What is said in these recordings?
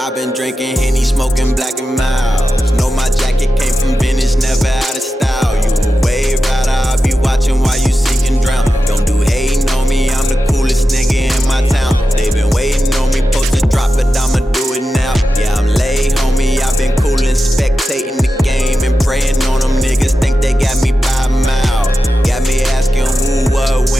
I've been drinking Henny, smoking black and Milds. Know my jacket came from Venice, never out of style. You a wave rider, I'll be watching while you sink and drown. Don't do hating on me, I'm the coolest nigga in my town. They been waiting on me, post to drop, but I'ma do it now. Yeah, I'm late, homie. I've been coolin', spectating the game and praying on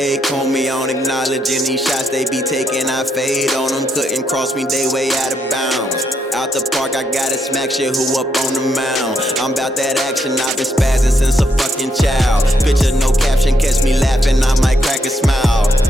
mistake, homie. I don't acknowledge any shots they be taking. I fade on them, couldn't cross me, they way out of bounds. Out the park, I gotta smack shit, who up on the mound? I'm about that action, I've been spazzing since a fucking child. Picture no caption, catch me laughing, I might crack a smile.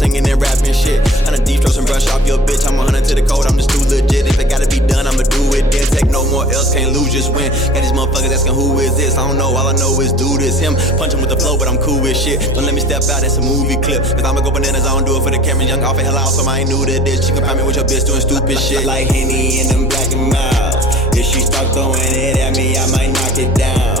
just win. Got these motherfuckers asking who is this? I don't know. All I know is dude is him. Punch him with the flow, but I'm cool with shit. Don't let me step out. That's a movie clip. Cause I'ma go bananas. I don't do it for the camera. Young off and hell out. I ain't new to this. She can find me with your bitch doing stupid shit. Like Henny in them black and mild. If she start throwing it at me, I might knock it down.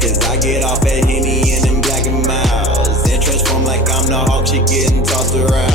Cause I get off at Henny in them black and Milds. And transform like I'm the hawk. She getting tossed around.